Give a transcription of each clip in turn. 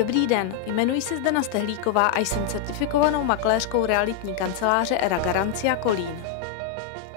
Dobrý den, jmenuji se Zdena Stehlíková a jsem certifikovanou makléřkou realitní kanceláře Era Garancia Kolín.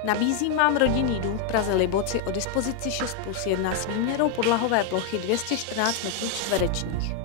Nabízím vám rodinný dům v Praze Liboci o dispozici 6 plus 1 s výměrou podlahové plochy 214 m čtverečních.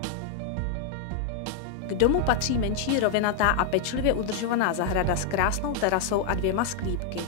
K domu patří menší rovinatá a pečlivě udržovaná zahrada s krásnou terasou a dvěma sklípky.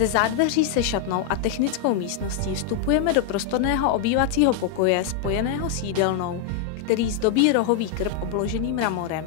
Ze zádveří se šatnou a technickou místností vstupujeme do prostorného obývacího pokoje spojeného s jídelnou, který zdobí rohový krb obložený mramorem.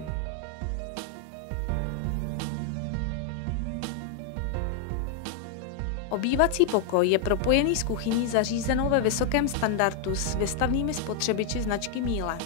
Obývací pokoj je propojený s kuchyní zařízenou ve vysokém standardu s vystavnými spotřebiči značky Míle.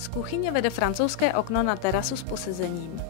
Z kuchyně vede francouzské okno na terasu s posezením.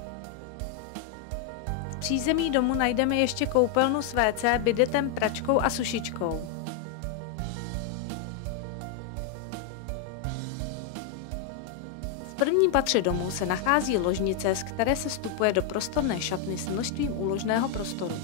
V přízemí domu najdeme ještě koupelnu s WC, bidetem, pračkou a sušičkou. V prvním patře domu se nachází ložnice, z které se vstupuje do prostorné šatny s množstvím úložného prostoru.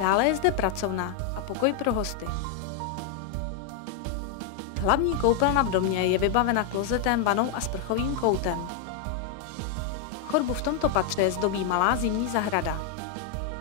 Dále je zde pracovna pokoj pro hosty. Hlavní koupelna v domě je vybavena klozetem, vanou a sprchovým koutem. Chodbu v tomto patře zdobí malá zimní zahrada.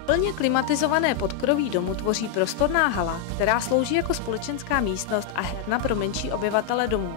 Plně klimatizované podkroví domu tvoří prostorná hala, která slouží jako společenská místnost a herna pro menší obyvatele domu.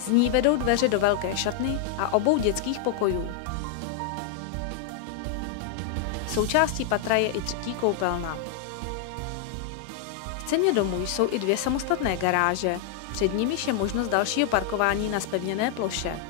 Z ní vedou dveře do velké šatny a obou dětských pokojů. Součástí patra je i třetí koupelna. Ceně domu jsou i dvě samostatné garáže, před nimiž je možnost dalšího parkování na spevněné ploše.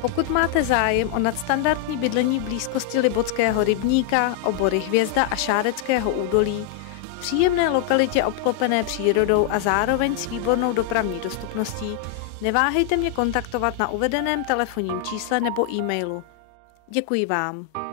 Pokud máte zájem o nadstandardní bydlení v blízkosti Libockého rybníka, obory Hvězda a Šáreckého údolí, příjemné lokalitě obklopené přírodou a zároveň s výbornou dopravní dostupností, neváhejte mě kontaktovat na uvedeném telefonním čísle nebo e-mailu. Děkuji vám.